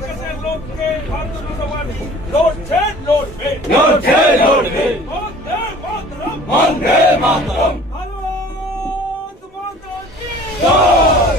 দেশের লোককে ভারতীয় জনতা লড়ছে লড়বে লড়ছে লড়বে বন্দে মাতরম বন্দে মাতরম ভারত মাতা কি জয়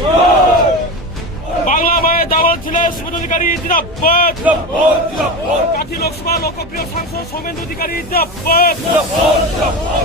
জয় বাংলা মায়ের দাবার ছিল শুভেন্দু অধিকারী জিন্দাবাদ কাঠি লোকসভা লোকপ্রিয় সাংসদ সৌমেন্দু অধিকারী জিন্দাবাদ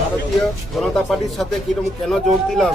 ভারতীয় জনতা পার্টির সাথে কিরম কেন জোর দিলাম?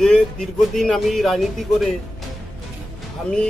যে দীর্ঘদিন আমি রাজনীতি করে আমি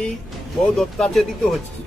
বহুত অত্যাচারিত হচ্ছি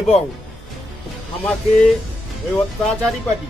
এবং আমাকে ওই অত্যাচারী পার্টি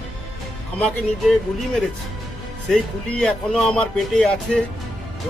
আমাকে নিজে গুলি মেরেছে। সেই গুলি এখনও আমার পেটে আছে।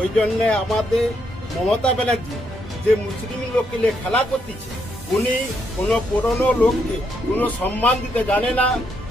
ওই জন্যে আমাদের মমতা ব্যানার্জি যে মুসলিম লোককে নিয়ে খেলা করতেছে, উনি কোনো পুরনো লোককে কোনো সম্মান দিতে জানে না।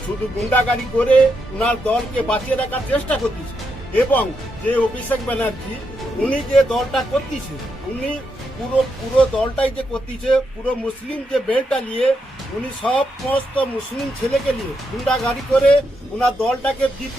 শুধু গুন্ডাগাড়ি করে উনার দলকে বাঁচিয়ে রাখার চেষ্টা করতেছে। এবং যে অভিষেক ব্যানার্জি, উনি যে দলটা করতেছে, উনি পুরো পুরো দলটাই যে করতেছে, পুরো মুসলিম যে বেলটা নিয়ে, উনি সব সমস্ত মুসলিম ছেলেকে নিয়ে গুন্ডাগাড়ি করে ওনার দলটাকে দ্বিতীয়